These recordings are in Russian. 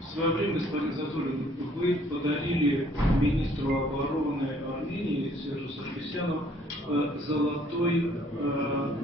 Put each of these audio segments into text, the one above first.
В свое время, господин Затулин, вы подарили министру обороны Армении Сержу Саркисяну э, золотой э,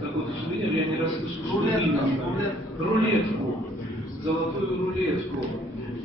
какой-то сувенир, я не Рулетка, именно. рулетка. рулетку, золотую рулетку.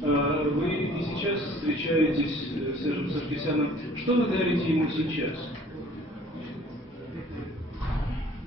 Э, Вы и сейчас встречаетесь э, с Сержем Саркисяном. Что вы дарите ему сейчас?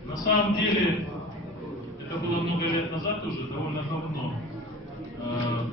На самом деле, это было много лет назад уже, довольно давно. Э,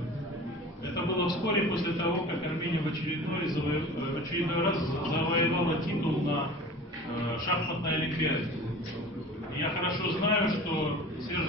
Это было вскоре после того, как Армения в очередной, завоев- э, очередной раз завоевала титул на шахматной олимпиаде. Я хорошо знаю, что Серж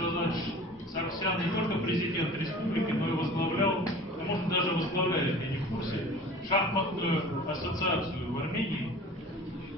Сарксян не только президент республики, но и возглавлял, может даже возглавляет, я не в курсе, шахматную ассоциацию в Армении.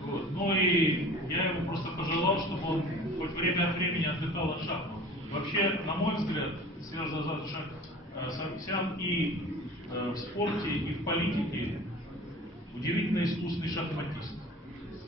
Вот. Ну и я ему просто пожелал, чтобы он хоть время от времени отдыхал от шахмат. Вообще, на мой взгляд, Серж Азат Сарксян и э, в спорте, и в политике удивительно искусный шахматист.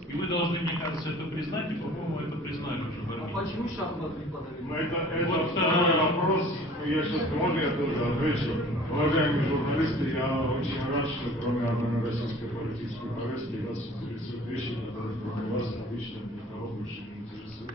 И вы должны, мне кажется, это признать, и, по-моему, это признали уже в А Армении. почему шахмат не подарили? Ну, это, это Вот, второй э, вопрос. Я сейчас, можно я тоже отвечу? Уважаемые журналисты, я очень рад, что кроме армяно-российской политической повестки вас интересуют вещи, которые кроме вас обычно никого больше не интересуют.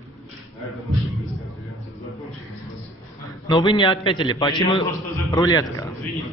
На этом наша пресс-конференция закончена. Спасибо. Но вы не ответили, почему Я закончу. рулетка? Извините,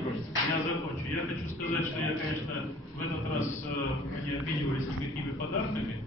я закончу. Я хочу сказать, что я, конечно, в этот раз э, не обменивались никакими подарками.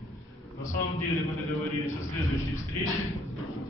На самом деле мы договорились о следующей встрече.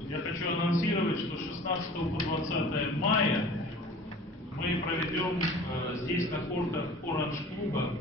Я хочу анонсировать, что с 16 по 20 мая проведем э, здесь на кортах Оранж клуба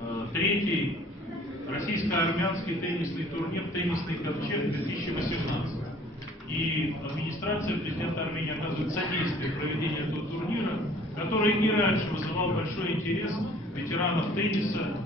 э, третий российско-армянский теннисный турнир «Теннисный ковчег 2018». И администрация президента Армении оказывает содействие проведению этого турнира, который и раньше вызывал большой интерес ветеранов тенниса,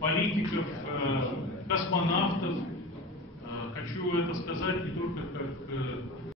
политиков, э, космонавтов. Хочу это сказать не только как